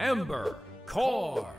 Ember Core.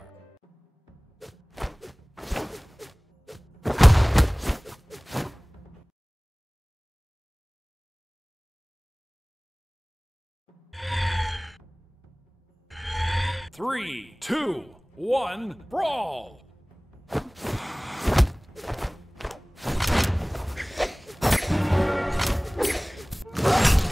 Three, two, one, brawl!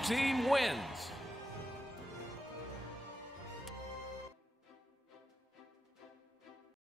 team wins.